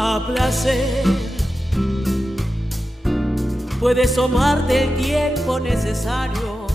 a placer. Puedes tomarte el tiempo necesario,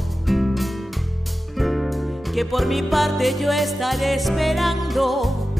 que por mi parte yo estaré esperando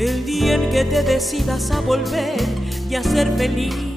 el día en que te decidas a volver y a ser feliz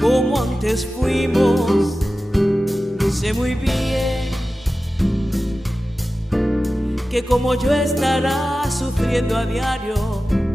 como antes fuimos. Sé muy bien que como yo estará sufriendo a diario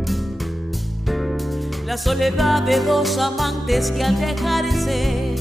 la soledad de dos amantes que al dejarse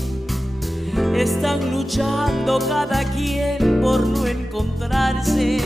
están luchando cada quien por no encontrarse.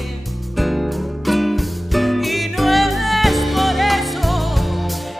Y no es por eso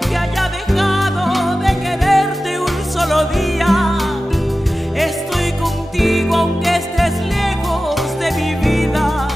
que haya dejado de quererte un solo día. Estoy contigo aunque estés lejos de mi vida,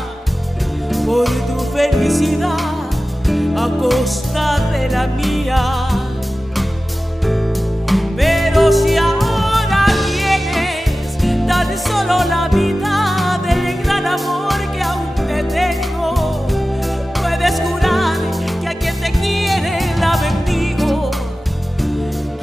por tu felicidad a costa de la mía. Solo la mitad del gran amor que aún te tengo, puedes jurar que a quien te quiere la bendigo.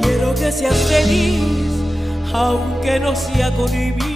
Quiero que seas feliz, aunque no sea conmigo.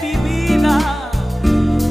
De mi vida.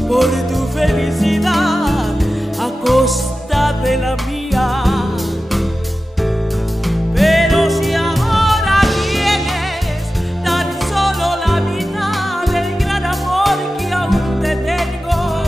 Por tu felicidad a costa de la mía. Pero si ahora tienes tan solo la mitad del gran amor que aún te tengo,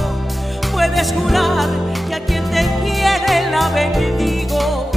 puedes jurar que a quien te quiere la bendigo.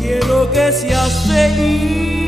Quiero que seas feliz,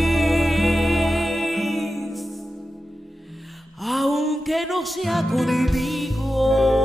no sea conmigo.